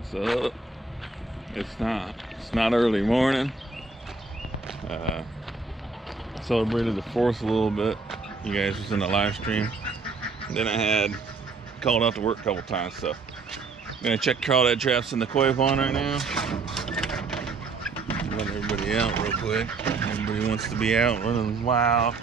What's up? It's not. It's not early morning. Uh, celebrated the fourth a little bit. You guys was in the live stream. Then I had called out to work a couple times, so I'm gonna check crawdad traps in the koi pond right now. Let everybody out real quick. Everybody wants to be out running wild.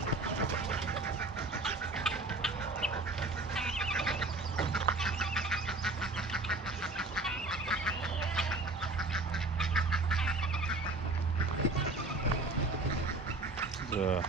Uh,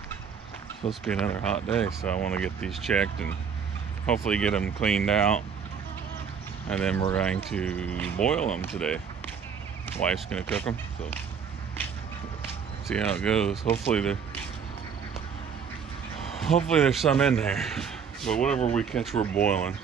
supposed to be another hot day, so I want to get these checked and hopefully get them cleaned out. And then we're going to boil them today. Wife's gonna cook them, so see how it goes. Hopefully there, hopefully there's some in there. But whatever we catch, we're boiling.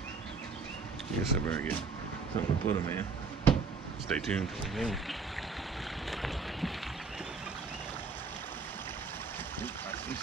I guess I better get something to put them in. Stay tuned. There's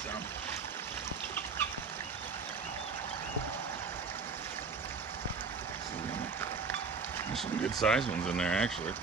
some good sized ones in there actually.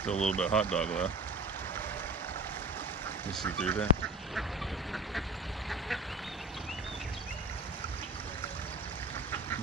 Still a little bit hot dog left. You see through that?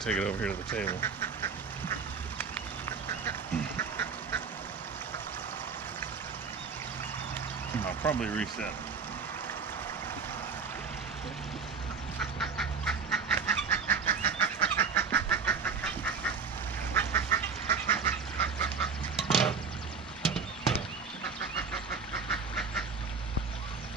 Take it over here to the table. I'll probably reset.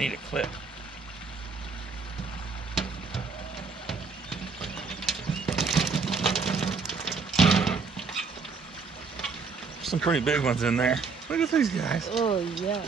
Need a clip. Some pretty big ones in there. Look at these guys. Oh yeah.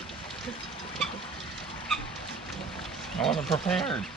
I wasn't prepared.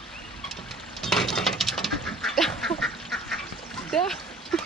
Yeah.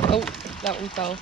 oh, that one fell.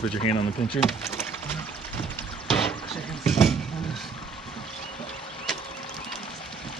Put your hand on the pincher.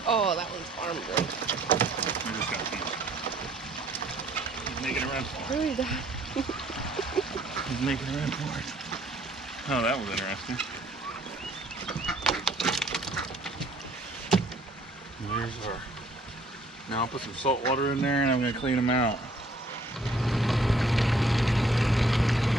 Oh, that one's arm broke. You just got pinch. He's making a run for it. He's making a run for it. Oh, that was interesting. There's our. Now I'll put some salt water in there and I'm gonna clean them out.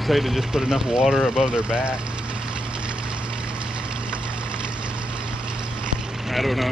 Say to just put enough water above their back. I don't know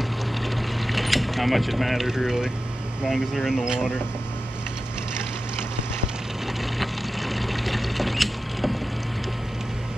how much it matters really, as long as they're in the water.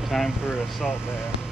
Time for a salt bath.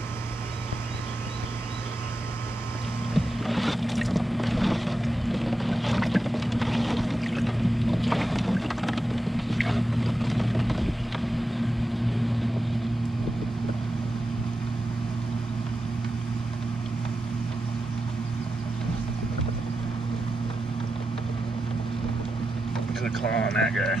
Claw on that guy.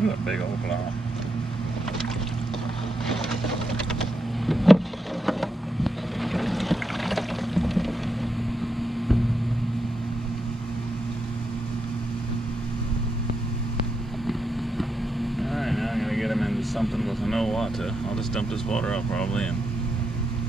Look at that big old claw. Something with no water. I'll just dump this water out probably and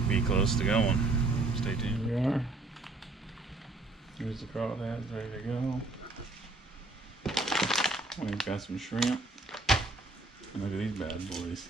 be close to going. Stay tuned. Here we are. Here's the crawdads ready to go. We've got some shrimp. And look at these bad boys.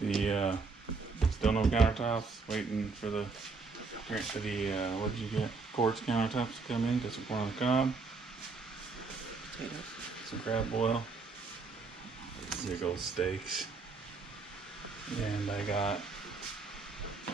The uh, still no countertops. Waiting for the for the uh, what did you get? Quartz countertops to come in. Get some corn on the cob. Potatoes. Some crab boil. Big old steaks. And I got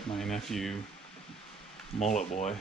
my nephew Mullet Boy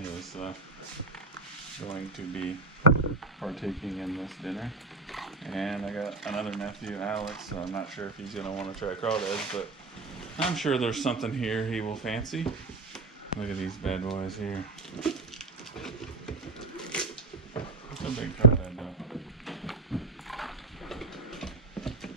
is uh, going to be partaking in this dinner. And I got another nephew, Alex. So I'm not sure if he's going to want to try crawdads, but I'm sure there's something here he will fancy. Look at these bad boys here. It's a big crawdad though.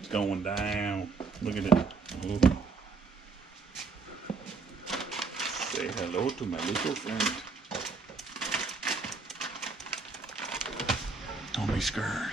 It's going down. Look at it. Ooh. Say hello to my little friend. Don't be scared.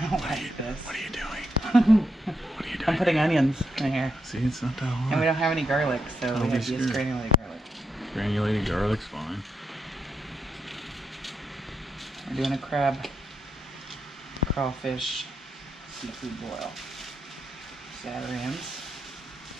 Don't like this. What are you doing? What are you I'm putting onions in here. See, it's not that hard. And we don't have any garlic, so Don't we have to use granulated garlic. Granulated garlic's fine. We're doing a crab, crawfish, seafood boil. Saturans.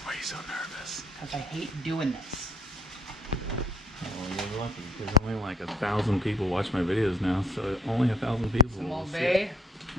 Why are you so nervous? Because I hate doing this. Well, you're lucky because only like a thousand people watch my videos now, so only a thousand people Some will Old see Bay. it.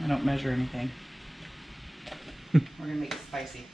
I don't measure anything. We're gonna make it spicy.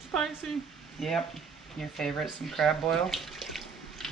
Spicy. Yep. Your favorite, some crab boil.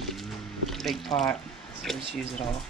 Mm. Big pot, so let's use it all.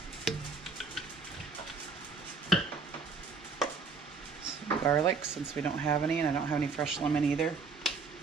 Some garlic, since we don't have any, and I don't have any fresh lemon either.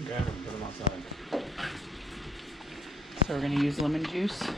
Grab them, put them outside. So we're gonna use lemon juice. Some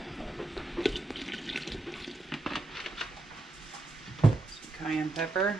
cayenne pepper.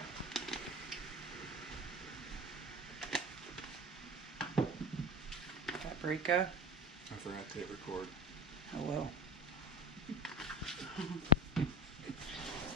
Paprika. I forgot to hit record. Oh well.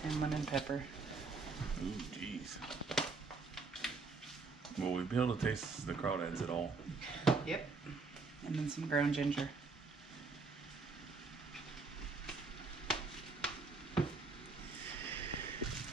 and lemon pepper. Ooh, jeez. Will we be able to taste the crawdads at all? Yep. And then some ground ginger.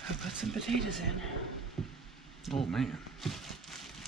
I'll put some potatoes in. Oh man.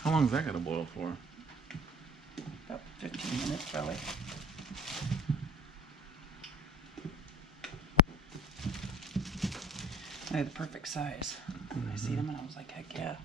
How long's that gonna boil for? About 15 minutes probably. They're the perfect size. I mm-hmm. see them and I was like, heck yeah.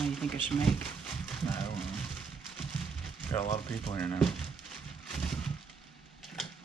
Many do you think I should make? I don't know. Uh, got a lot of people here now.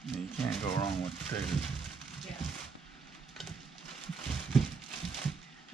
Yeah, You can't go wrong with potatoes.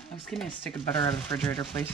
Alex, give me a stick of butter out of the refrigerator, please.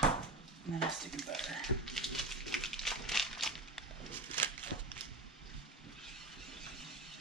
And then a stick of butter.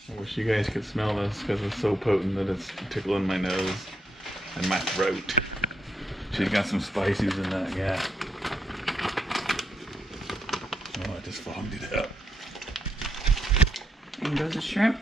I wish you guys could smell this because it's so potent that it's tickling my nose and my throat. She's got some spices in that, yeah. Oh, I just fogged it up. And goes the shrimp.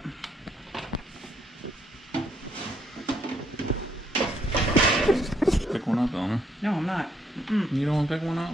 Pick one up, Elmer. No, I'm not. You don't want to pick one up?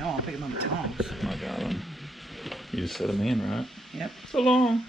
No, I'll pick them up with tongs. I got them. You just set them in, right? Yep. So long.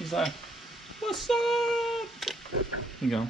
He's like, what's up? You go.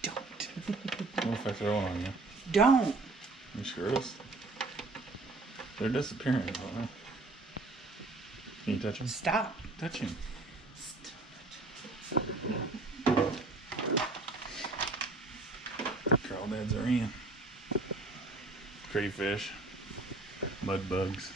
Don't. What if I throw it on you? Don't. You sure is? They're disappearing, aren't they? Can you touch them? Stop. Touch him. Crawdads are in. Crayfish, mud bugs,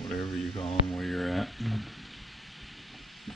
whatever you call them where you're at.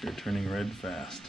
They're turning red fast.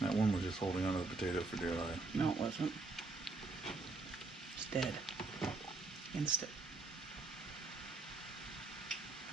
That one was just holding onto the potato for dear life. No, it wasn't. It's dead. Instant.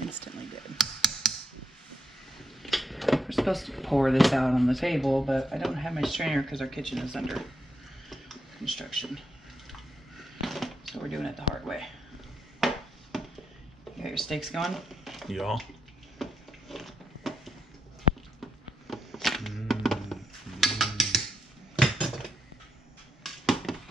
Instantly dead. We're supposed to pour this out on the table, but I don't have my strainer because our kitchen is under construction. So we're doing it the hard way. You got your steaks going? Y'all.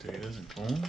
Potatoes and corn.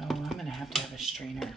Oh, I'm gonna have to have a strainer.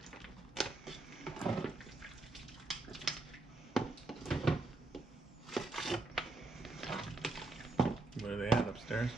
Upstairs?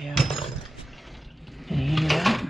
Yeah. That?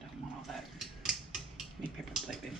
Don't want all that. Need paper plate, babe.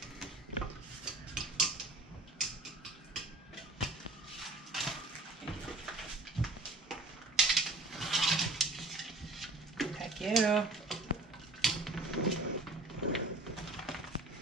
Thank you.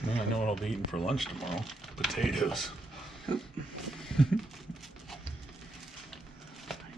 Yeah, I know what I'll be eating for lunch tomorrow. Potatoes. I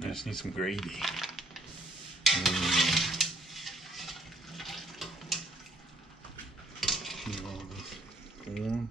just need some gravy. Mm. And all this corn.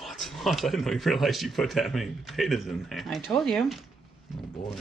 Lots and lots. I didn't even realize you put that many potatoes in there. I told you. Oh boy.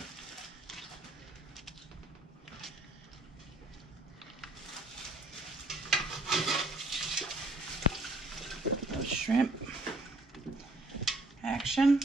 Shrimp. Action.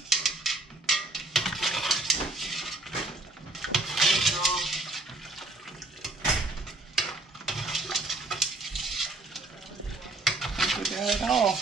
We got it all.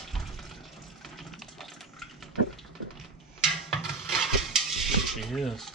She is.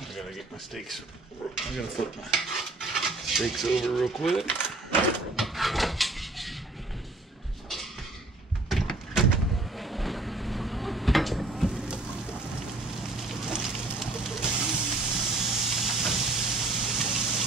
I gotta get my steaks. I gotta flip my steaks over real quick.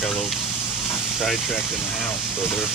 Got a little sidetracked in the house, so they're,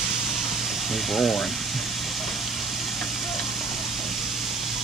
they're roaring.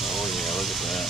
Oh yeah, look at that.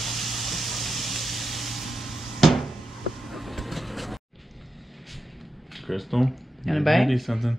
Crystal? Wanna you bite? Do something.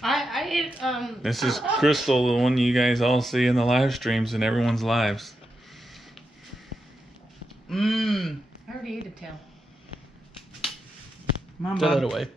I I ate um. This is Crystal, the one you guys all see in the live streams and everyone's lives. Mmm. I already ate a tail. Come on, Throw that away.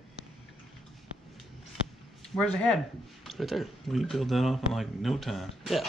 Where's the head? Right there. We build that off in like no time. Yeah.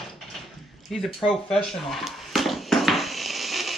He's a professional.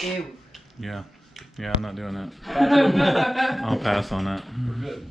Ew. Yeah. Yeah, I'm not doing that. I'll pass on that. We're good.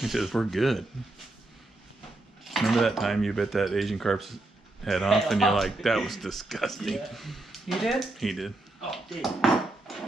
He says, We're good. Remember that time you bit that Asian carp's head off and you're like, That was disgusting. Yeah. You did? He did. Oh, dude.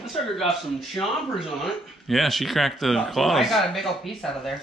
This sucker got some chompers on it. Yeah, she cracked the I claws. I got a big old piece out of there.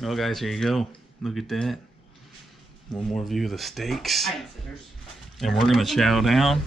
Oh, guys, here you go. Look at that. One more view of the steaks. I need scissors. And we're gonna chow down.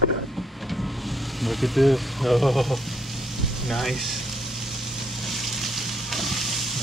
Look at this. Oh, nice.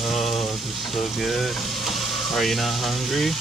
Oh, this is so good. Are you not hungry?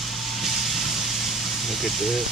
Look at this.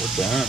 We're done.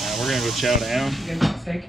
Now we're gonna go chow down. You guys want steak?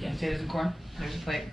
Yeah. Potatoes and corn. There's a plate.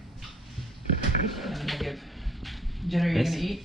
And I'm gonna give. Jenna, are you Yes. gonna eat?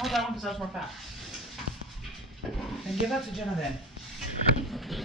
Oh, that one because that's more fat. Then give that to Jenna then.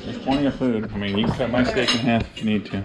There's plenty of food. I mean, you can cut my steak in half if you need to.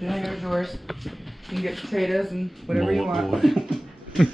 Jenna, there's yours. You can get potatoes and whatever you Mullet want. boy.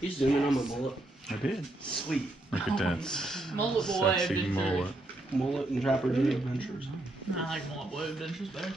He's zooming on my mullet. I did. Sweet. Look at that Mullet boy sexy adventures. mullet. Mullet and Trapper J Adventures. I like mullet boy adventures better.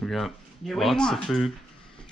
We got Yeah, what do you lots of food.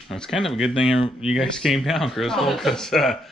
Well, It's kind of a good thing you guys came down, Crystal, because uh,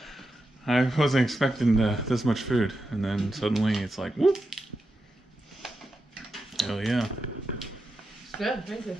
I wasn't expecting uh, this much food, and then suddenly it's like, whoop! Hell yeah! It's good. Thank you.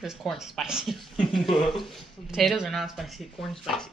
This corn's spicy. Potatoes are not spicy. Corn's spicy.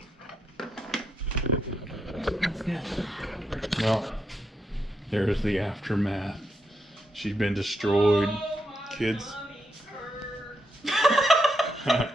Well, there's the aftermath. She's been destroyed. Kids.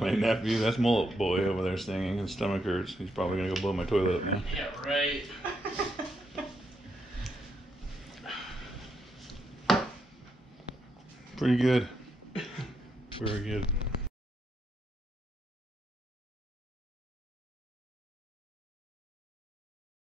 my nephew, that's Mullet Boy over there singing. His stomach hurts. He's probably gonna go blow my toilet up now. Yeah, right. Pretty good. Very good.